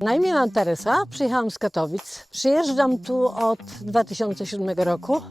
Na imię mam Teresa, przyjechałam z Katowic. Przyjeżdżam tu od 2007 roku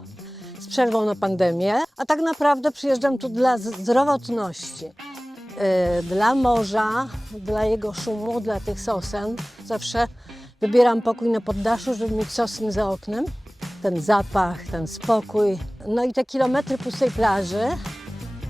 z przerwą na pandemię, a tak naprawdę przyjeżdżam tu dla zdrowotności. Yy, Dla morza, dla jego szumu, dla tych sosen. Zawsze wybieram pokój na poddaszu, żeby mieć sosny za oknem. Ten zapach, ten spokój. No i te kilometry pustej plaży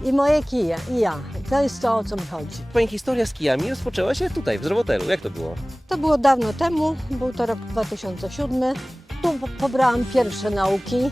i moje kije, i ja. To jest to, o co mi chodzi. Pani historia z kijami rozpoczęła się tutaj, w Zdrowotelu. Jak to było? To było dawno temu, był to rok 2007. Tu po- pobrałam pierwsze nauki.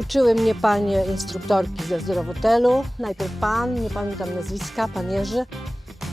Uczyły mnie panie instruktorki ze zdrowotelu. Najpierw pan, nie pamiętam nazwiska, pan Jerzy,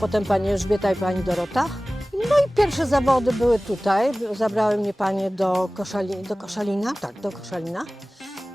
potem pani Elżbieta i pani Dorota. No i pierwsze zawody były tutaj. Zabrały mnie panie do, Koszali, do Koszalina, tak, do Koszalina.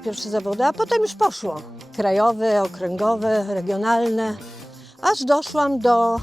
Pierwsze zawody, a potem już poszło. Krajowe, okręgowe, regionalne. Aż doszłam do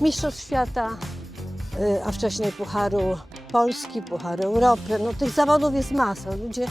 Mistrzostw Świata, y, a wcześniej Pucharu Polski, Pucharu Europy. No tych zawodów jest masa. Ludzie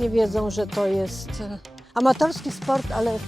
nie wiedzą, że to jest y, amatorski sport, ale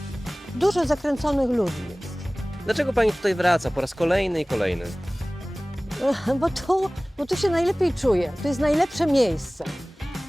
dużo zakręconych ludzi jest. Dlaczego pani tutaj wraca po raz kolejny i kolejny? Bo tu, bo tu się najlepiej czuję. To jest najlepsze miejsce.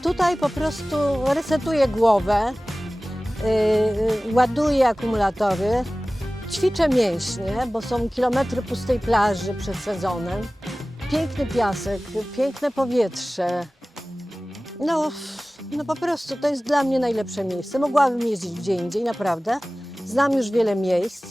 Tutaj po prostu resetuję głowę, ładuję akumulatory, ćwiczę mięśnie, bo są kilometry pustej plaży przed sezonem. Piękny piasek, piękne powietrze. No, no po prostu to jest dla mnie najlepsze miejsce. Mogłabym jeździć gdzie indziej, naprawdę. Znam już wiele miejsc,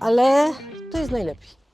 ale to jest najlepiej.